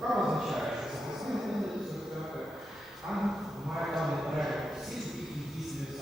КПК визначає, що не буде а має певний перелік осіб, які здійснюють.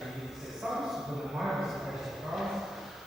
І від цей статус вони мають безпечне право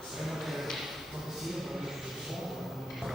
отримати професійну медичну допомогу,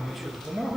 медичну допомогу,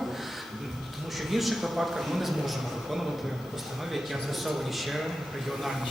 тому що в інших випадках ми не зможемо виконувати постанови, які адресовані ще регіональні.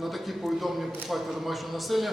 На такі повідомлення по факту домашнього насилля,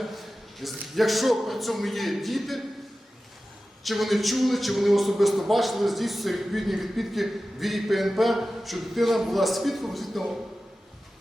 якщо при цьому є діти, чи вони чули, чи вони особисто бачили, здійснюються відповідні відпітки в ІПНП, що дитина була свідком,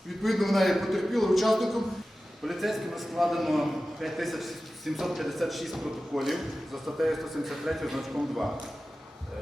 відповідно вона є потерпіла учасником. Поліцейськими складено 5756 протоколів за статтею 173 значком 2,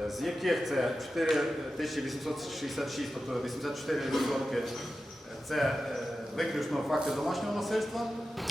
е, з яких це 4866, тобто 84% це е, виключно факти домашнього насильства.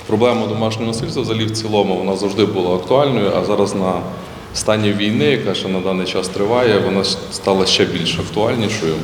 Проблема домашнього насильства взагалі в цілому вона завжди була актуальною, а зараз на стані війни, яка ще на даний час триває, вона стала ще більш актуальнішою.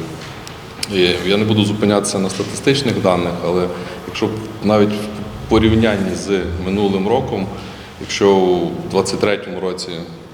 І я не буду зупинятися на статистичних даних, але якщо навіть в порівнянні з минулим роком, якщо у 2023 році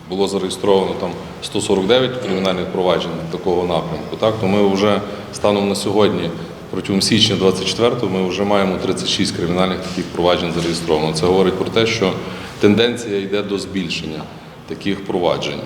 було зареєстровано там 149 кримінальних проваджень такого напрямку, так, то ми вже станом на сьогодні, протягом січня 24 ми вже маємо 36 кримінальних таких проваджень зареєстровано. Це говорить про те, що тенденція йде до збільшення таких проваджень.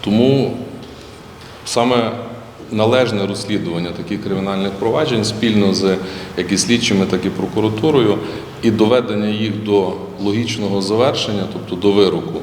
Тому саме належне розслідування таких кримінальних проваджень спільно з як і слідчими, так і прокуратурою, і доведення їх до логічного завершення, тобто до вироку,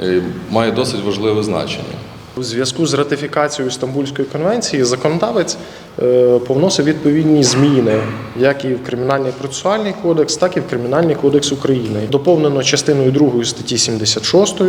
е, має досить важливе значення. У зв'язку з ратифікацією Стамбульської конвенції законодавець е, повносив відповідні зміни як і в Кримінальний процесуальний кодекс, так і в Кримінальний кодекс України. Доповнено частиною 2 статті 76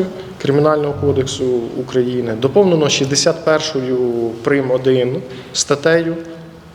Кримінального кодексу України, доповнено 61 прим. 1 статтею,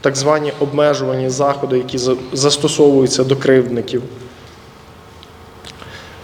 так звані обмежувані заходи, які за- застосовуються до кривдників.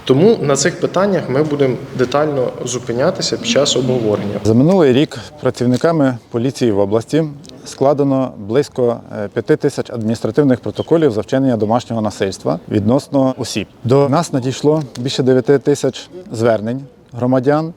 Тому на цих питаннях ми будемо детально зупинятися під час обговорення. За минулий рік працівниками поліції в області складено близько 5 тисяч адміністративних протоколів за вчинення домашнього насильства відносно осіб. До нас надійшло більше 9 тисяч звернень громадян.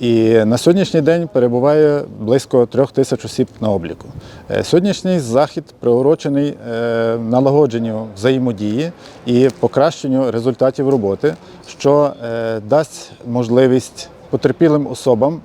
І на сьогоднішній день перебуває близько трьох тисяч осіб на обліку. Е, Сьогоднішній захід приурочений е, налагодженню взаємодії і покращенню результатів роботи, що е, дасть можливість потерпілим особам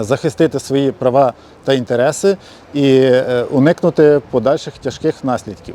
захистити свої права та інтереси і е, уникнути подальших тяжких наслідків.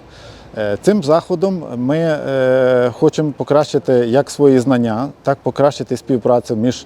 Е, Цим заходом ми е, хочемо покращити як свої знання, так покращити співпрацю між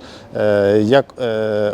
як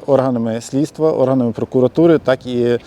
органами слідства, органами прокуратури, так і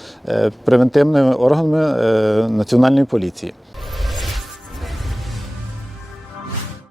превентивними органами національної поліції.